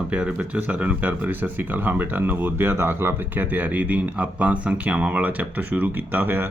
ਤਾਂ ਪਿਆਰੇ ਬੱਚੇ ਸਾਰਿਆਂ ਨੂੰ ਪਿਆਰ ਭਰੀ ਸਤਿ ਸ਼੍ਰੀ ਅਕਾਲ। ਹਾਂ ਬੇਟਾ, ਨਵੋਦਿਆ ਦਾਖਲਾ ਪ੍ਰੀਖਿਆ ਤਿਆਰੀ ਅਧੀਨ ਆਪਾਂ ਸੰਖਿਆਵਾਂ ਵਾਲਾ ਚੈਪਟਰ ਸ਼ੁਰੂ ਕੀਤਾ ਹੋਇਆ।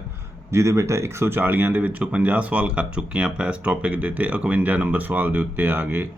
ਜਿਹਦੇ ਬੇਟਾ 140 ਦੇ ਵਿੱਚੋਂ 50 ਸਵਾਲ ਕਰ ਚੁੱਕੇ ਹਾਂ ਆਪਾਂ ਇਸ ਟੌਪਿਕ ਦੇ ਤੇ 51 ਨੰਬਰ ਸਵਾਲ ਦੇ ਉੱਤੇ ਆ ਗਏ।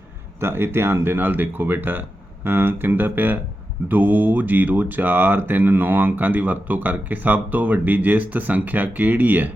ਤਾਂ ਇਹ ਧਿਆਨ ਦੇ ਨਾਲ ਦੇਖੋ ਬੇਟਾ। ਕਹਿੰਦਾ ਪਿਆ 2 0 4 3 9 ਅੰਕਾਂ ਦੀ ਵਰਤੋਂ ਕਰਕੇ ਸਭ ਤੋਂ ਵੱਡੀ ਜਿਸਤ ਸੰਖਿਆ ਕਿਹੜੀ ਹੈ?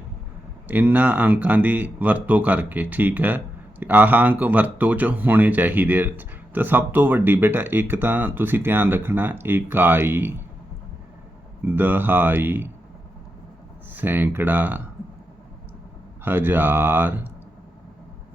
ਇਹਨਾਂ ਅੰਕਾਂ ਦੀ ਵਰਤੋਂ ਕਰਕੇ, ਠੀਕ ਹੈ? ਆਹ ਅੰਕ ਵਰਤੋਂ ਚ ਹੋਣੇ ਚਾਹੀਦੇ। ਤਾਂ ਸਭ ਤੋਂ ਵੱਡੀ ਬੇਟਾ, ਇੱਕ ਤਾਂ ਤੁਸੀਂ ਧਿਆਨ ਰੱਖਣਾ, ਇਕਾਈ, ਦਹਾਈ, ਸੈਂਕੜਾ, ਹਜ਼ਾਰ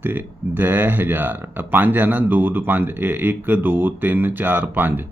ਤੇ 10000 ਪੰਜ ਹੈ ਨਾ 2 ਤੋਂ 5 1 2 3 4 5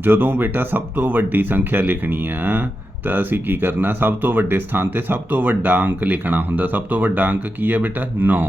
ਜਦੋਂ ਬੇਟਾ ਸਭ ਤੋਂ ਵੱਡੀ ਸੰਖਿਆ ਲਿਖਣੀ ਆ, ਤਾਂ ਅਸੀਂ ਕੀ ਕਰਨਾ, ਸਭ ਤੋਂ ਵੱਡੇ ਸਥਾਨ ਤੇ ਸਭ ਤੋਂ ਵੱਡਾ ਅੰਕ ਲਿਖਣਾ ਹੁੰਦਾ। ਸਭ ਤੋਂ ਵੱਡਾ ਅੰਕ ਕੀ ਹੈ ਬੇਟਾ? 9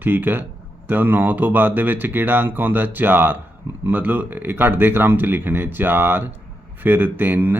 ਠੀਕ ਹੈ? ਤਾਂ 9 ਤੋਂ ਬਾਅਦ ਦੇ ਵਿੱਚ ਕਿਹੜਾ ਅੰਕ ਆਉਂਦਾ? 4 ਮਤਲਬ ਇਹ ਘਟਦੇ ਕ੍ਰਮ 'ਚ ਲਿਖਣੇ। 4 ਫਿਰ 3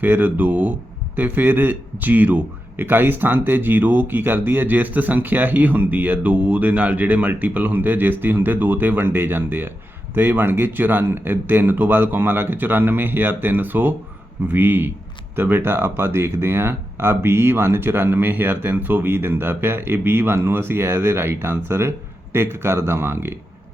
ਫਿਰ 2 ਤੇ ਫਿਰ 0 ਇਕਾਈ ਸਥਾਨ ਤੇ 0 ਕੀ ਕਰਦੀ ਹੈ? ਜਿਸਤ ਸੰਖਿਆ ਹੀ ਹੁੰਦੀ ਹੈ। 2 ਦੇ ਨਾਲ ਜਿਹੜੇ ਮਲਟੀਪਲ ਹੁੰਦੇ ਆ, ਜਿਸਤੀ ਹੁੰਦੇ 2 ਤੇ ਵੰਡੇ ਜਾਂਦੇ ਆ। ਤੇ ਇਹ ਬਣ ਗਏ 94 3 ਤੋਂ ਬਾਅਦ ਕੋਮਾ ਲਾ ਕੇ 94320 ਤਾਂ ਬੇਟਾ ਆਪਾਂ ਦੇਖਦੇ ਆਂ ਆ B1 94320 ਦਿੰਦਾ ਪਿਆ। ਇਹ B1 ਨੂੰ ਅਸੀਂ as a right answer tick ਕਰ ਦਵਾਂਗੇ।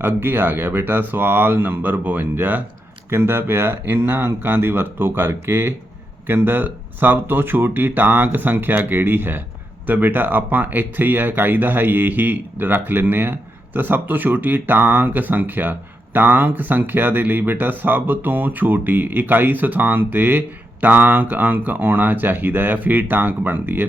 ਅੱਗੇ ਆ ਗਿਆ ਬੇਟਾ, ਸਵਾਲ ਨੰਬਰ 52 ਕਹਿੰਦਾ ਪਿਆ ਇਹਨਾਂ ਅੰਕਾਂ ਦੀ ਵਰਤੋਂ ਕਰਕੇ ਕਹਿੰਦਾ, ਸਭ ਤੋਂ ਛੋਟੀ ਟਾਂਕ ਸੰਖਿਆ ਕਿਹੜੀ ਹੈ? ਤਾਂ ਬੇਟਾ, ਆਪਾਂ ਇੱਥੇ ਹੀ ਹੈ ਇਕਾਈ ਦਾ ਹੈ, ਇਹੀ ਰੱਖ ਲੈਨੇ ਆ ਤਾਂ ਸਭ ਤੋਂ ਛੋਟੀ ਟਾਂਕ ਸੰਖਿਆ। ਟਾਂਕ ਸੰਖਿਆ ਦੇ ਲਈ ਬੇਟਾ, ਸਭ ਤੋਂ ਛੋਟੀ ਇਕਾਈ ਸਥਾਨ ਤੇ ਟਾਂਕ ਅੰਕ ਆਉਣਾ ਚਾਹੀਦਾ ਹੈ, ਫਿਰ ਟਾਂਕ ਬਣਦੀ ਹੈ,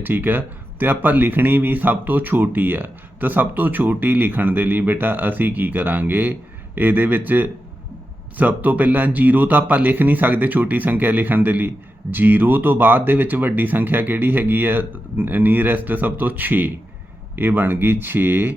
ਠੀਕ ਹੈ। ਤੇ ਆਪਾਂ ਲਿਖਣੀ ਵੀ ਸਭ ਤੋਂ ਛੋਟੀ ਹੈ। ਤਾਂ ਸਭ ਤੋਂ ਛੋਟੀ ਲਿਖਣ ਦੇ ਲਈ ਬੇਟਾ ਅਸੀਂ ਕੀ ਕਰਾਂਗੇ? ਇਹਦੇ ਵਿੱਚ ਸਭ ਤੋਂ ਪਹਿਲਾਂ 0 ਤਾਂ ਆਪਾਂ ਲਿਖ ਨਹੀਂ ਸਕਦੇ ਛੋਟੀ ਸੰਖਿਆ ਲਿਖਣ ਦੇ ਲਈ। 0 ਤੋਂ ਬਾਅਦ ਦੇ ਵਿੱਚ ਵੱਡੀ ਸੰਖਿਆ ਕਿਹੜੀ ਹੈਗੀ ਹੈ? ਨੀਅਰੈਸਟ ਸਭ ਤੋਂ 6 ਇਹ ਬਣ ਗਈ 6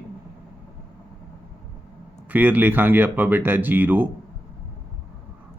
ਫਿਰ ਲਿਖਾਂਗੇ ਆਪਾਂ ਬੇਟਾ 0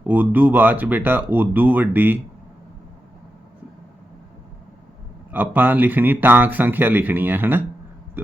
ਉਦੋਂ ਬਾਅਦ ਚ ਬੇਟਾ ਉਦੋਂ ਵੱਡੀ ਆਪਾਂ ਲਿਖਣੀ ਟਾਂਕ ਸੰਖਿਆ ਲਿਖਣੀ ਹੈ, ਹੈਨਾ?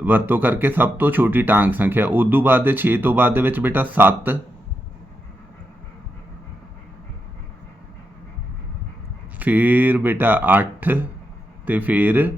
ਵਰਤੋਂ ਕਰਕੇ ਸਭ ਤੋਂ ਛੋਟੀ ਟਾਂਕ ਸੰਖਿਆ। ਉਦੋਂ ਬਾਅਦ ਦੇ 6 ਤੋਂ ਬਾਅਦ ਦੇ ਵਿੱਚ ਬੇਟਾ 7 ਫਿਰ ਬੇਟਾ 8 ਤੇ ਫਿਰ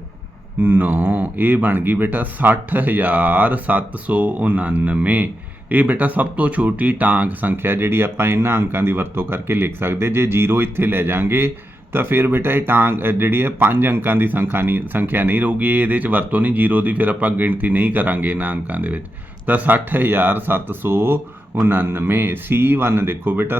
9 ਇਹ ਬਣ ਗਈ ਬੇਟਾ 60799 ਇਹ ਬੇਟਾ ਸਭ ਤੋਂ ਛੋਟੀ ਟਾਂਕ ਸੰਖਿਆ ਜਿਹੜੀ ਆਪਾਂ ਇਹਨਾਂ ਅੰਕਾਂ ਦੀ ਵਰਤੋਂ ਕਰਕੇ ਲਿਖ ਸਕਦੇ। ਜੇ 0 ਇੱਥੇ ਲੈ ਜਾਾਂਗੇ ਤਾਂ ਫਿਰ ਬੇਟਾ ਇਹ ਟਾਂਕ ਅ, ਜਿਹੜੀ ਹੈ ਪੰਜ ਅੰਕਾਂ ਦੀ ਸੰਖਿਆ ਨਹੀਂ ਸੰਖਿਆ ਨਹੀਂ ਰਹੂਗੀ ਇਹਦੇ ਚ ਵਰਤੋਂ ਨਹੀਂ ਜੀਰੋ ਦੀ ਫਿਰ ਆਪਾਂ ਗਿਣਤੀ ਨਹੀਂ ਕਰਾਂਗੇ ਇਹਨਾਂ ਅੰਕਾਂ ਦੇ ਵਿੱਚ। ਤਾਂ 60799 C1 ਦੇਖੋ ਬੇਟਾ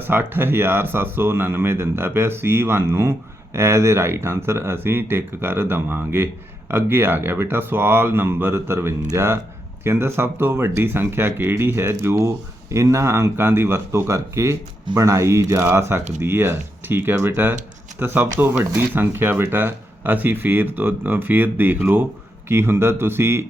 60799 ਦਿੰਦਾ ਪਿਆ C1 ਨੂੰ ਐਜ਼ ਅ ਰਾਈਟ ਆਨਸਰ ਅਸੀਂ ਟਿਕ ਕਰ ਦਵਾਂਗੇ। ਅੱਗੇ ਆ ਗਿਆ ਬੇਟਾ ਸਵਾਲ ਨੰਬਰ 53 ਕਹਿੰਦਾ ਸਭ ਤੋਂ ਵੱਡੀ ਸੰਖਿਆ ਕਿਹੜੀ ਹੈ ਜੋ ਇਹਨਾਂ ਅੰਕਾਂ ਦੀ ਵਰਤੋਂ ਕਰਕੇ ਬਣਾਈ ਜਾ ਸਕਦੀ ਹੈ? ਠੀਕ ਹੈ ਬੇਟਾ ਤਾਂ ਸਭ ਤੋਂ ਵੱਡੀ ਸੰਖਿਆ ਬੇਟਾ, ਅਸੀਂ ਫੇਰ ਤੋਂ, ਫੇਰ ਦੇਖ ਲਓ ਕੀ ਹੁੰਦਾ, ਤੁਸੀਂ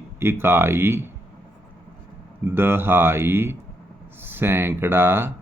ਇਕਾਈ, ਦਹਾਈ, ਸੈਂਕੜਾ,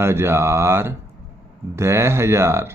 ਹਜ਼ਾਰ ਦਹ ਹਜ਼ਾਰ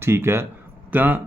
ਠੀਕ ਹੈ? ਤਾਂ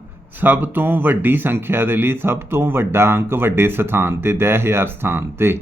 ਸਭ ਤੋਂ ਵੱਡੀ ਸੰਖਿਆ ਦੇ ਲਈ ਸਭ ਤੋਂ ਵੱਡਾ ਅੰਕ ਵੱਡੇ ਸਥਾਨ ਤੇ 10000 ਸਥਾਨ ਤੇ,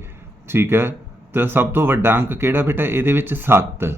ਠੀਕ ਹੈ? ਤਾਂ ਸਭ ਤੋਂ ਵੱਡਾ ਅੰਕ ਕਿਹੜਾ ਬੇਟਾ? ਇਹਦੇ ਵਿੱਚ 7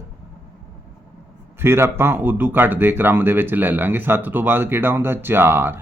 ਫਿਰ ਆਪਾਂ ਉਦੋਂ ਘਟਦੇ ਕ੍ਰਮ ਦੇ ਵਿੱਚ ਲੈ ਲਾਂਗੇ। 7 ਤੋਂ ਬਾਅਦ ਕਿਹੜਾ ਹੁੰਦਾ 4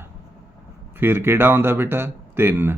ਫਿਰ ਕਿਹੜਾ ਆਉਂਦਾ ਬੇਟਾ? 3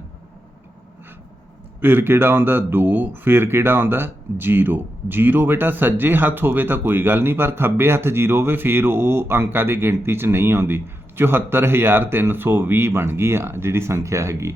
ਫਿਰ ਕਿਹੜਾ ਆਉਂਦਾ? 2 ਫਿਰ ਕਿਹੜਾ ਆਉਂਦਾ? 0 0 ਬੇਟਾ ਸੱਜੇ ਹੱਥ ਹੋਵੇ ਤਾਂ ਕੋਈ ਗੱਲ ਨਹੀਂ, ਪਰ ਖੱਬੇ ਹੱਥ 0 ਹੋਵੇ ਫਿਰ ਉਹ ਅੰਕਾਂ ਦੀ ਗਿਣਤੀ 'ਚ ਨਹੀਂ ਆਉਂਦੀ। 74320 ਬਣ ਗਈ ਆ ਜਿਹੜੀ ਸੰਖਿਆ ਹੈਗੀ।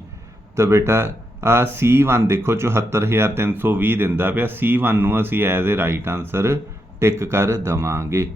ਤਾਂ ਬੇਟਾ ਆ C1 ਦੇਖੋ 74320 ਦਿੰਦਾ ਪਿਆ। C1 ਨੂੰ ਅਸੀਂ as a right answer tick ਕਰ ਦਵਾਂਗੇ।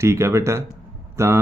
ਠੀਕ ਹੈ ਬੇਟਾ? ਤਾਂ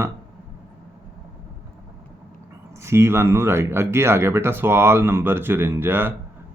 C1 ਨੂੰ ਰਾਈਟ ਅੱਗੇ ਆ ਗਿਆ ਬੇਟਾ, ਸਵਾਲ ਨੰਬਰ 54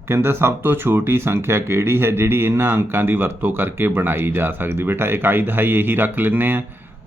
ਕਹਿੰਦਾ, ਸਭ ਤੋਂ ਛੋਟੀ ਸੰਖਿਆ ਕਿਹੜੀ ਹੈ ਜਿਹੜੀ ਇਹਨਾਂ ਅੰਕਾਂ ਦੀ ਵਰਤੋਂ ਕਰਕੇ ਬਣਾਈ ਜਾ ਸਕਦੀ? ਬੇਟਾ ਇਕਾਈ ਦਹਾਈ ਇਹੀ ਰੱਖ ਲੈਂਦੇ ਆ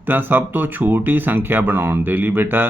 ਤਾਂ ਸਭ ਤੋਂ ਛੋਟੀ ਸੰਖਿਆ ਬਣਾਉਣ ਦੇ ਲਈ ਬੇਟਾ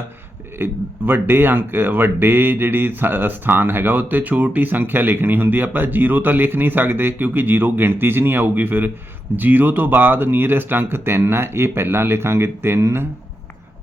ਵੱਡੇ ਅੰਕ, ਵੱਡੇ ਜਿਹੜੀ ਸ- ਸਥਾਨ ਹੈਗਾ ਉੱਤੇ ਛੋਟੀ ਸੰਖਿਆ ਲਿਖਣੀ ਹੁੰਦੀ ਆਪਾਂ ਜੀਰੋ ਤਾਂ ਲਿਖ ਨਹੀਂ ਸਕਦੇ, ਕਿਉਂਕਿ ਜੀਰੋ ਗਿਣਤੀ 'ਚ ਨਹੀਂ ਆਊਗੀ ਫਿਰ। ਜ਼ੀਰੋ ਤੋਂ ਬਾਅਦ ਨੀਅਰੈਸਟ ਅੰਕ 3 ਆ, ਇਹ ਪਹਿਲਾਂ ਲਿਖਾਂਗੇ 3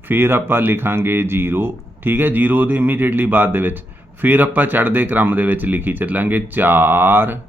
ਫਿਰ ਆਪਾਂ ਲਿਖਾਂਗੇ ਜ਼ੀਰੋ, ਠੀਕ ਹੈ? ਜੀਰੋ ਦੇ ਇਮੀਡੀਏਟਲੀ ਬਾਅਦ ਦੇ ਵਿੱਚ। ਫਿਰ ਆਪਾਂ ਚੜ੍ਹਦੇ ਕ੍ਰਮ ਦੇ ਵਿੱਚ ਲਿਖੀ ਚੱਲਾਂਗੇ 4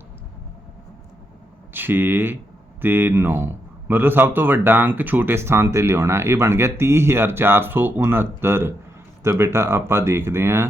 6 ਤੇ 9 ਮਤਲਬ ਸਭ ਤੋਂ ਵੱਡਾ ਅੰਕ ਛੋਟੇ ਸਥਾਨ ਤੇ ਲਿਆਉਣਾ, ਇਹ ਬਣ ਗਿਆ 30469 ਤਾਂ ਬੇਟਾ ਆਪਾਂ ਦੇਖਦੇ ਆਂ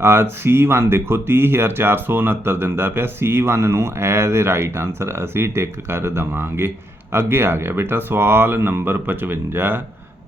ਆ C1 ਦੇਖੋ 30469 ਦਿੰਦਾ ਪਿਆ। C1 ਨੂੰ ਐਜ਼ ਅ ਰਾਈਟ ਆਨਸਰ ਅਸੀਂ ਟਿਕ ਕਰ ਦਵਾਂਗੇ। ਅੱਗੇ ਆ ਗਿਆ ਬੇਟਾ, ਸਵਾਲ ਨੰਬਰ 55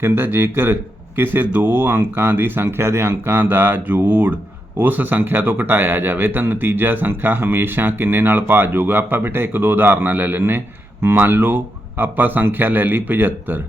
ਕਹਿੰਦਾ, ਜੇਕਰ ਕਿਸੇ ਦੋ ਅੰਕਾਂ ਦੀ ਸੰਖਿਆ ਦੇ ਅੰਕਾਂ ਦਾ ਜੋੜ ਉਸ ਸੰਖਿਆ ਤੋਂ ਘਟਾਇਆ ਜਾਵੇ, ਤਾਂ ਨਤੀਜਾ ਸੰਖਿਆ ਹਮੇਸ਼ਾ ਕਿੰਨੇ ਨਾਲ ਭਾਜ ਹੋਊਗਾ ਆਪਾਂ ਬੇਟਾ ਇੱਕ ਦੋ ਉਦਾਹਰਨਾਂ ਲੈ ਲੈਨੇ ਮੰਨ ਲਓ, ਆਪਾਂ ਸੰਖਿਆ ਲੈ ਲਈ 75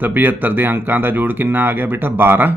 ਤਾਂ 75 ਦੇ ਅੰਕਾਂ ਦਾ ਜੋੜ ਕਿੰਨਾ ਆ ਗਿਆ ਬੇਟਾ? 12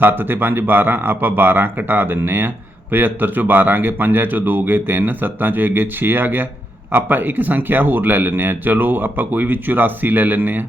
7 ਤੇ 5 12 ਆਪਾਂ 12 ਘਟਾ ਦਿੰਨੇ ਆ। 75 ਚੋਂ 12 ਗਏ 5 ਚੋਂ 2 ਗਏ 3 7 ਚੋਂ ਅੱਗੇ 6 ਆ ਗਿਆ। ਆਪਾਂ ਇੱਕ ਸੰਖਿਆ ਹੋਰ ਲੈ ਲੈਨੇ ਆ। ਚਲੋ, ਆਪਾਂ ਕੋਈ ਵੀ 84 ਲੈ ਲੈਨੇ ਆ।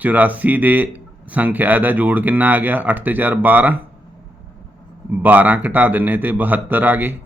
84 ਦੇ ਸੰਖਿਆ ਦਾ ਜੋੜ ਕਿੰਨਾ ਆ ਗਿਆ? 8 ਤੇ 4 12 12 ਘਟਾ ਦਿੰਨੇ ਤੇ 72 ਆ ਗਏ।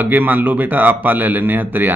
ਅੱਗੇ ਮੰਨ ਲਓ ਬੇਟਾ, ਆਪਾਂ ਲੈ ਲੈਨੇ ਆ 93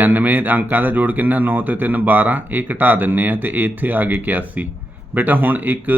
93 ਅੰਕਾਂ ਦਾ ਜੋੜ ਕਿੰਨਾ? 9 ਤੇ 3 12 ਇਹ ਘਟਾ ਦਿੰਨੇ ਆ ਤੇ ਇੱਥੇ ਆ ਗਏ 81 ਬੇਟਾ, ਹੁਣ ਇੱਕ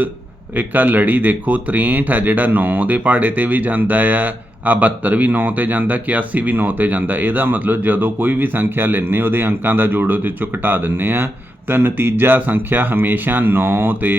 ਇੱਕ ਆ ਲੜੀ ਦੇਖੋ 63 ਆ ਜਿਹੜਾ 9 ਦੇ ਪਹਾੜੇ ਤੇ ਵੀ ਜਾਂਦਾ ਆ ਆ 72 ਵੀ 9 ਤੇ ਜਾਂਦਾ 81 ਵੀ 9 ਤੇ ਜਾਂਦਾ। ਇਹਦਾ ਮਤਲਬ ਜਦੋਂ ਕੋਈ ਵੀ ਸੰਖਿਆ ਲੈਣੇ ਉਹਦੇ ਅੰਕਾਂ ਦਾ ਜੋੜ ਉਹਦੇ ਚੋਂ ਘਟਾ ਦਿੰਨੇ ਆ, ਤਾਂ ਨਤੀਜਾ ਸੰਖਿਆ ਹਮੇਸ਼ਾ 9 ਤੇ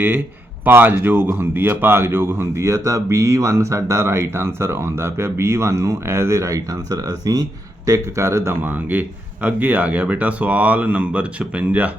ਭਾਗਯੋਗ ਹੁੰਦੀ ਆ, ਭਾਗਯੋਗ ਹੁੰਦੀ ਆ। ਤਾਂ B1 ਸਾਡਾ ਰਾਈਟ ਆਨਸਰ ਆਉਂਦਾ ਪਿਆ। B1 ਨੂੰ ਐਜ਼ ਅ ਰਾਈਟ ਆਨਸਰ ਅਸੀਂ ਟਿਕ ਕਰ ਦਵਾਂਗੇ। ਅੱਗੇ ਆ ਗਿਆ ਬੇਟਾ, ਸਵਾਲ ਨੰਬਰ 56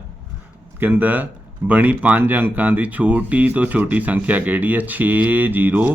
ਕਹਿੰਦਾ ਬਣੀ 5 ਅੰਕਾਂ ਦੀ ਛੋਟੀ ਤੋਂ ਛੋਟੀ ਸੰਖਿਆ ਕਿਹੜੀ ਹੈ? 6 0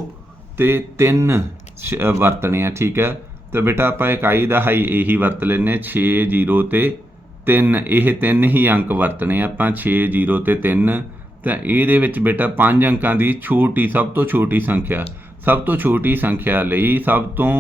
ਤੇ 3 ਵਰਤਣੇ ਆ, ਠੀਕ ਹੈ? ਤਾਂ ਬੇਟਾ ਆਪਾਂ ਇਕਾਈ ਦਾ ਹਾਈ ਇਹੀ ਵਰਤ ਲੈਨੇ 6 0 ਤੇ 3 ਇਹ ਤਿੰਨ ਹੀ ਅੰਕ ਵਰਤਣੇ ਆਪਾਂ 6 0 ਤੇ 3 ਤਾਂ ਇਹਦੇ ਵਿੱਚ ਬੇਟਾ 5 ਅੰਕਾਂ ਦੀ ਛੋਟੀ, ਸਭ ਤੋਂ ਛੋਟੀ ਸੰਖਿਆ। ਸਭ ਤੋਂ ਛੋਟੀ ਸੰਖਿਆ ਲਈ ਸਭ ਤੋਂ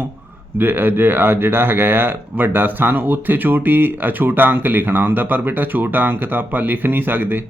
ਜਿਹੜਾ ਹੈਗਾ ਆ, ਵੱਡਾ ਸਥਾਨ, ਉੱਥੇ ਛੋਟੀ ਛੋਟਾ ਅੰਕ ਲਿਖਣਾ ਹੁੰਦਾ, ਪਰ ਬੇਟਾ ਛੋਟਾ ਅੰਕ ਤਾਂ ਆਪਾਂ ਲਿਖ ਨਹੀਂ ਸਕਦੇ।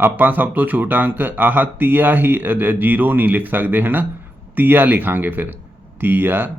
ਆਪਾਂ ਸਭ ਤੋਂ ਛੋਟਾ ਅੰਕ ਆਹ ਤੀਆ ਹੀ ਜ਼ੀਰੋ ਨਹੀਂ ਲਿਖ ਸਕਦੇ, ਹੈਨਾ? ਤੀਆ ਲਿਖਾਂਗੇ ਫਿਰ। ਤੀਆ।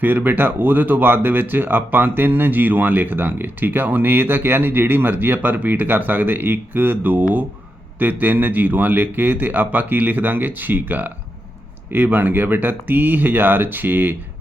ਫਿਰ ਬੇਟਾ, ਉਹਦੇ ਤੋਂ ਬਾਅਦ ਦੇ ਵਿੱਚ ਆਪਾਂ ਤਿੰਨ ਜ਼ੀਰੋਆਂ ਲਿਖ ਦਾਂਗੇ, ਠੀਕ ਹੈ ਉਹਨੇ ਇਹ ਤਾਂ ਕਿਹਾ ਨਹੀਂ ਜਿਹੜੀ ਮਰਜ਼ੀ ਆਪਾਂ ਰਿਪੀਟ ਕਰ ਸਕਦੇ 1 2 ਤੇ ਤਿੰਨ ਜ਼ੀਰੋਆਂ ਲਿਖ ਕੇ ਤੇ ਆਪਾਂ ਕੀ ਲਿਖ ਦਾਂਗੇ? ਛੀਕਾ। ਇਹ ਬਣ ਗਿਆ ਬੇਟਾ 30006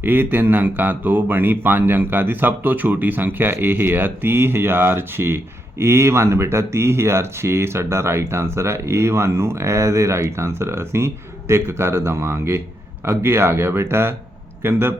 ਇਹ ਤਿੰਨ ਅੰਕਾਂ ਤੋਂ ਬਣੀ ਪੰਜ ਅੰਕਾਂ ਦੀ ਸਭ ਤੋਂ ਛੋਟੀ ਸੰਖਿਆ ਇਹ ਹੈ 30006 A1 ਬੇਟਾ 30006 ਸਾਡਾ ਰਾਈਟ ਆਨਸਰ ਹੈ A1 ਨੂੰ ਐਜ਼ ਏ ਰਾਈਟ ਆਨਸਰ ਅਸੀਂ ਟਿਕ ਕਰ ਦਵਾਂਗੇ। ਅੱਗੇ ਆ ਗਿਆ ਬੇਟਾ, ਕਹਿੰਦਾ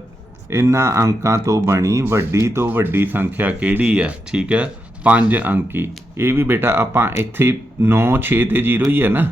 ਇਹਨਾਂ ਅੰਕਾਂ ਤੋਂ ਬਣੀ ਵੱਡੀ ਤੋਂ ਵੱਡੀ ਸੰਖਿਆ ਕਿਹੜੀ ਹੈ ਠੀਕ ਹੈ, ਪੰਜ ਅੰਕੀ। ਇਹ ਵੀ ਬੇਟਾ ਆਪਾਂ ਇੱਥੇ 9 6 ਤੇ 0 ਹੀ ਹੈ ਨਾ।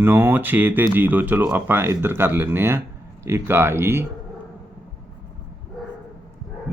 9 6 ਤੇ 0 ਚਲੋ ਆਪਾਂ ਇੱਧਰ ਕਰ ਲੈਨੇ ਆ ਇਕਾਈ,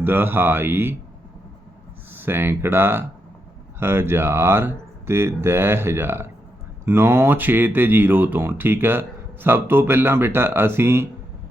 ਦਹਾਈ, ਸੈਂਕੜਾ ਹਜ਼ਾਰ ਤੇ 10000 9 6 ਤੇ 0 ਤੋਂ, ਠੀਕ ਹੈ? ਸਭ ਤੋਂ ਪਹਿਲਾਂ ਬੇਟਾ ਅਸੀਂ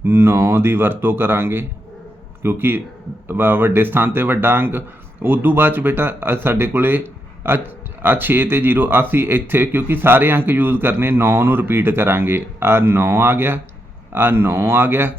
9 ਦੀ ਵਰਤੋਂ ਕਰਾਂਗੇ, ਕਿਉਂਕਿ ਵ- ਵੱਡੇ ਸਥਾਨ ਤੇ ਵੱਡਾ ਅੰਕ। ਉਦੋਂ ਬਾਅਦ ਚ ਬੇਟਾ ਸਾਡੇ ਕੋਲੇ ਆ ਆ 6 ਤੇ 0 ਅਸੀਂ ਇੱਥੇ, ਕਿਉਂਕਿ ਸਾਰੇ ਅੰਕ ਯੂਜ਼ ਕਰਨੇ 9 ਨੂੰ ਰਿਪੀਟ ਕਰਾਂਗੇ। ਆ 9 ਆ ਗਿਆ, ਆ 9 ਆ ਗਿਆ,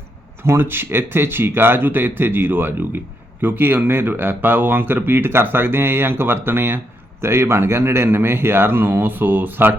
ਹੁਣ ਛ- ਇੱਥੇ ਛੀਕਾ ਜੂ ਤੇ ਇੱਥੇ 0 ਆ ਜੂਗੀ, ਕਿਉਂਕਿ ਉਹਨੇ, ਆਪਾਂ ਉਹ ਅੰਕ ਰਿਪੀਟ ਕਰ ਸਕਦੇ ਆ ਇਹ ਅੰਕ ਵਰਤਣੇ ਆ। ਤਾਂ ਇਹ ਬਣ ਗਿਆ 99960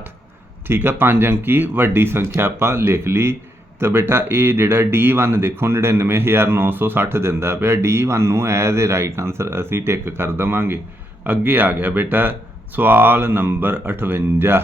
ਠੀਕ ਆ, ਪੰਜ ਅੰਕੀ ਵੱਡੀ ਸੰਖਿਆ ਆਪਾਂ ਲਿਖ ਲਈ। ਤਾਂ ਬੇਟਾ ਇਹ ਜਿਹੜਾ D1 ਦੇਖੋ 99960 ਦਿੰਦਾ ਪਿਆ। D1 ਨੂੰ ਐਜ਼ ਅ ਰਾਈਟ ਆਨਸਰ ਅਸੀਂ ਟਿਕ ਕਰ ਦਵਾਂਗੇ। ਅੱਗੇ ਆ ਗਿਆ ਬੇਟਾ, ਸਵਾਲ ਨੰਬਰ 58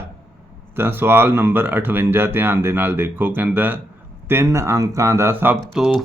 ਤਾਂ ਸਵਾਲ ਨੰਬਰ 58 ਧਿਆਨ ਦੇ ਨਾਲ ਦੇਖੋ ਕਹਿੰਦਾ, ਤਿੰਨ ਅੰਕਾਂ ਦਾ ਸਭ ਤੋਂ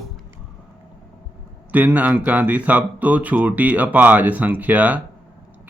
ਤਿੰਨ ਅੰਕਾਂ ਦੀ ਸਭ ਤੋਂ ਛੋਟੀ ਅਭਾਜ ਸੰਖਿਆ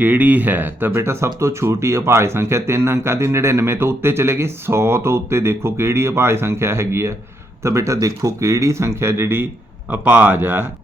ਕਿਹੜੀ ਹੈ? ਤਾਂ ਬੇਟਾ ਸਭ ਤੋਂ ਛੋਟੀ ਅਭਾਜ ਸੰਖਿਆ ਤਿੰਨ ਅੰਕਾਂ ਦੀ 99 ਤੋਂ ਉੱਤੇ ਚਲੇ ਗਈ 100 ਤੋਂ ਉੱਤੇ ਦੇਖੋ ਕਿਹੜੀ ਅਭਾਜ ਸੰਖਿਆ ਹੈਗੀ ਹੈ ਤਾਂ ਬੇਟਾ ਦੇਖੋ ਕਿਹੜੀ ਸੰਖਿਆ ਜਿਹੜੀ ਅਪਾਜ ਹੈ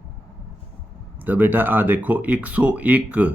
ਤਾਂ ਬੇਟਾ ਆ ਦੇਖੋ 101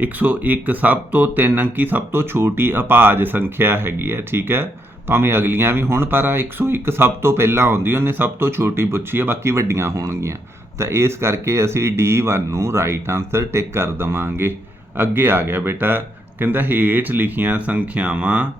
101 ਸਭ ਤੋਂ ਤਿੰਨ ਅੰਕੀ ਸਭ ਤੋਂ ਛੋਟੀ ਅਭਾਜ ਸੰਖਿਆ ਹੈਗੀ ਹੈ ਠੀਕ ਹੈ? ਭਾਵੇਂ ਅਗਲੀਆਂ ਵੀ ਹੋਣ, ਪਰ ਆ 101 ਸਭ ਤੋਂ ਪਹਿਲਾਂ ਆਉਂਦੀ, ਉਹਨੇ ਸਭ ਤੋਂ ਛੋਟੀ ਪੁੱਛੀ ਹੈ ਬਾਕੀ ਵੱਡੀਆਂ ਹੋਣਗੀਆਂ। ਤਾਂ ਇਸ ਕਰਕੇ ਅਸੀਂ D1 ਨੂੰ ਰਾਈਟ ਆਨਸਰ ਟਿਕ ਕਰ ਦਵਾਂਗੇ। ਅੱਗੇ ਆ ਗਿਆ ਬੇਟਾ। ਕਹਿੰਦਾ, ਹੇਠ ਲਿਖੀਆਂ ਸੰਖਿਆਵਾਂ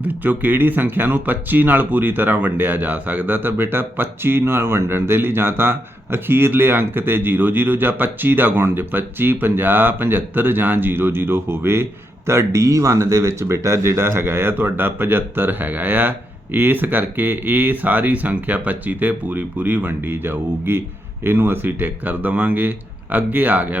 ਵਿੱਚੋਂ ਕਿਹੜੀ ਸੰਖਿਆ ਨੂੰ 25 ਨਾਲ ਪੂਰੀ ਤਰ੍ਹਾਂ ਵੰਡਿਆ ਜਾ ਸਕਦਾ? ਤਾਂ ਬੇਟਾ 25 ਨਾਲ ਵੰਡਣ ਦੇ ਲਈ ਜਾਂ ਤਾਂ ਅਖੀਰਲੇ ਅੰਕ ਤੇ 00 ਜਾਂ 25 ਦਾ ਗੁਣ ਜੇ 25 50 75 ਜਾਂ 00 ਹੋਵੇ, ਤਾਂ D1 ਦੇ ਵਿੱਚ ਬੇਟਾ ਜਿਹੜਾ ਹੈਗਾ ਆ, ਤੁਹਾਡਾ 75 ਹੈਗਾ ਆ। ਇਸ ਕਰਕੇ ਇਹ ਸਾਰੀ ਸੰਖਿਆ 25 ਤੇ ਪੂਰੀ ਪੂਰੀ ਵੰਡੀ ਜਾਊਗੀ। ਇਹਨੂੰ ਅਸੀਂ ਟਿਕ ਕਰ ਦਵਾਂਗੇ। ਅੱਗੇ ਆ ਗਿਆ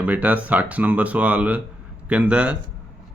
ਬੇਟਾ 60 ਨੰਬਰ ਸਵਾਲ। ਕਹਿੰਦਾ,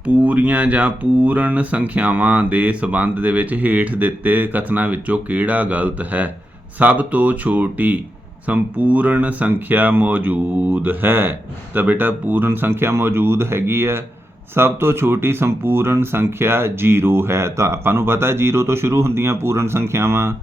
ਪੂਰੀਆਂ ਜਾਂ ਪੂਰਨ ਸੰਖਿਆਵਾਂ ਦੇ ਸਬੰਧ ਦੇ ਵਿੱਚ ਹੇਠ ਦਿੱਤੇ ਕਥਨਾਂ ਵਿੱਚੋਂ ਕਿਹੜਾ ਗਲਤ ਹੈ? ਸਭ ਤੋਂ ਛੋਟੀ ਸੰਪੂਰਨ ਸੰਖਿਆ ਮੌਜੂਦ ਹੈ। ਤਾਂ ਬੇਟਾ, ਪੂਰਨ ਸੰਖਿਆ ਮੌਜੂਦ ਹੈਗੀ ਹੈ। ਸਭ ਤੋਂ ਛੋਟੀ ਸੰਪੂਰਨ ਸੰਖਿਆ 0 ਹੈ। ਤਾਂ ਆਪਾਂ ਨੂੰ ਪਤਾ 0 ਤੋਂ ਸ਼ੁਰੂ ਹੁੰਦੀਆਂ ਪੂਰਨ ਸੰਖਿਆਵਾਂ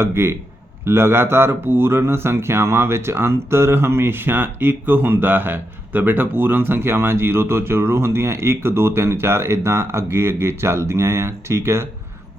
ਅੱਗੇ। ਲਗਾਤਾਰ ਪੂਰਨ ਸੰਖਿਆਵਾਂ ਵਿੱਚ ਅੰਤਰ ਹਮੇਸ਼ਾ 1 ਹੁੰਦਾ ਹੈ। ਤਾਂ ਬੇਟਾ, ਪੂਰਨ ਸੰਖਿਆਵਾਂ 0 ਤੋਂ ਸ਼ੁਰੂ ਹੁੰਦੀਆਂ 1 2 3 4 ਇਦਾਂ ਅੱਗੇ ਅੱਗੇ ਚੱਲਦੀਆਂ ਆ, ਠੀਕ ਹੈ?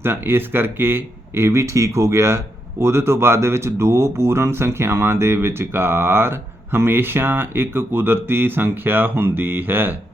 ਤਾਂ ਇਸ ਕਰਕੇ ਇਹ ਵੀ ਠੀਕ ਹੋ ਗਿਆ। ਉਹਦੇ ਤੋਂ ਬਾਅਦ ਦੇ ਵਿੱਚ ਦੋ ਪੂਰਨ ਸੰਖਿਆਵਾਂ ਦੇ ਵਿਚਕਾਰ ਹਮੇਸ਼ਾ ਇੱਕ ਕੁਦਰਤੀ ਸੰਖਿਆ ਹੁੰਦੀ ਹੈ।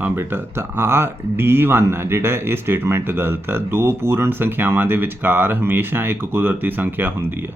ਹਾਂ ਬੇਟਾ, ਤਾਂ ਆ D1 ਹੈ ਜਿਹੜਾ ਇਹ ਸਟੇਟਮੈਂਟ ਗਲਤ ਹੈ। ਦੋ ਪੂਰਨ ਸੰਖਿਆਵਾਂ ਦੇ ਵਿਚਕਾਰ ਹਮੇਸ਼ਾ ਇੱਕ ਕੁਦਰਤੀ ਸੰਖਿਆ ਹੁੰਦੀ ਹੈ।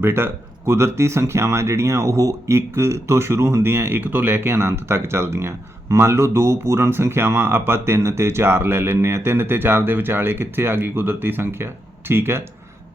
ਬੇਟਾ, ਕੁਦਰਤੀ ਸੰਖਿਆਵਾਂ ਜਿਹੜੀਆਂ ਉਹ 1 ਤੋਂ ਸ਼ੁਰੂ ਹੁੰਦੀਆਂ 1 ਤੋਂ ਲੈ ਕੇ ਅਨੰਤ ਤੱਕ ਚੱਲਦੀਆਂ। ਮੰਨ ਲਓ ਦੋ ਪੂਰਨ ਸੰਖਿਆਵਾਂ ਆਪਾਂ 3 ਤੇ 4 ਲੈ ਲੈਂਦੇ ਆ 3 ਤੇ 4 ਦੇ ਵਿਚਾਲੇ ਕਿੱਥੇ ਆ ਗਈ ਕੁਦਰਤੀ ਸੰਖਿਆ? ਠੀਕ ਹੈ।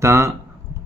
ਤਾਂ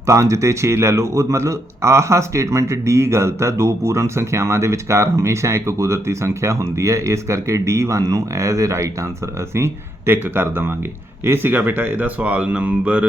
5 ਤੇ 6 ਲੈ ਲਓ। ਉਹ ਮਤਲਬ ਆਹ ਸਟੇਟਮੈਂਟ ਡੀ ਗਲਤ ਹੈ ਦੋ ਪੂਰਨ ਸੰਖਿਆਵਾਂ ਦੇ ਵਿਚਕਾਰ ਹਮੇਸ਼ਾ ਇੱਕ ਕੁਦਰਤੀ ਸੰਖਿਆ ਹੁੰਦੀ ਹੈ। ਇਸ ਕਰਕੇ D1 ਨੂੰ ਐਜ਼ ਅ ਰਾਈਟ ਆਨਸਰ ਅਸੀਂ ਟਿਕ ਕਰ ਦਵਾਂਗੇ। ਇਹ ਸੀਗਾ ਬੇਟਾ ਇਹਦਾ ਸਵਾਲ ਨੰਬਰ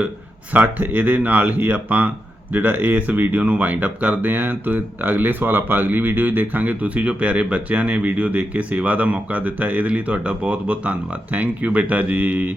60 ਇਹਦੇ ਨਾਲ ਹੀ ਆਪਾਂ ਜਿਹੜਾ ਇਸ ਵੀਡੀਓ ਨੂੰ ਵਾਈਂਡ ਅਪ ਕਰਦੇ ਆਂ ਤੇ ਅਗਲੇ ਸਵਾਲ ਆਪਾਂ ਅਗਲੀ ਵੀਡੀਓ 'ਚ ਦੇਖਾਂਗੇ। ਤੁਸੀਂ ਜੋ ਪਿਆਰੇ ਬੱਚਿਆਂ ਨੇ ਵੀਡੀਓ ਦੇਖ ਕੇ ਸੇਵਾ ਦਾ ਮੌਕਾ ਦਿੱਤਾ, ਇਹਦੇ ਲਈ ਤੁਹਾਡਾ ਬਹੁਤ ਬਹੁਤ ਧੰਨਵਾਦ। ਥੈਂਕ ਯੂ ਬੇਟਾ ਜੀ।